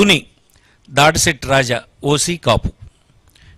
Tuni Dadisetti Raja OC Kapu.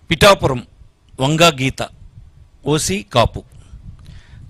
Pithapuram Vanga Geetha OC Kapu.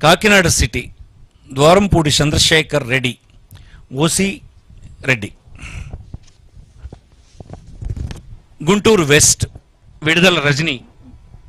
Kakinada city Dwarampudi Chandrasekhar Reddy OC Reddy. Guntur west Vidadala Rajini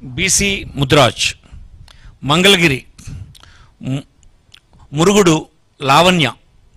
BC Mudiraj. Mangalagiri Murugudu Lavanya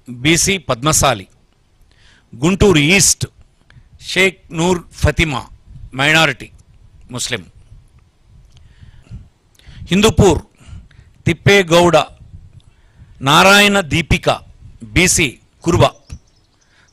BC Padmasali. Guntur east Sheikh Noor Fathima minority Muslim. Hindupur Tippegowda Narayana Deepika BC Kuruba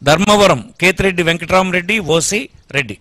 Dharmavaram Kethireddy Venkataramireddy OC Reddy.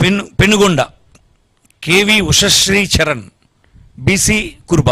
పెను Penukonda KV Ushasri Charan BC Kuruba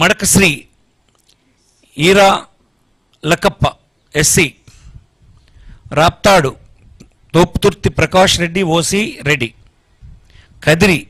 Madakasira Eera Lakkappa SC. Raptadu. Thopudurthi Prakash Reddy OC Reddy. Kadiri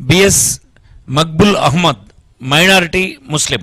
BS Maqbool Ahmed minority Muslim.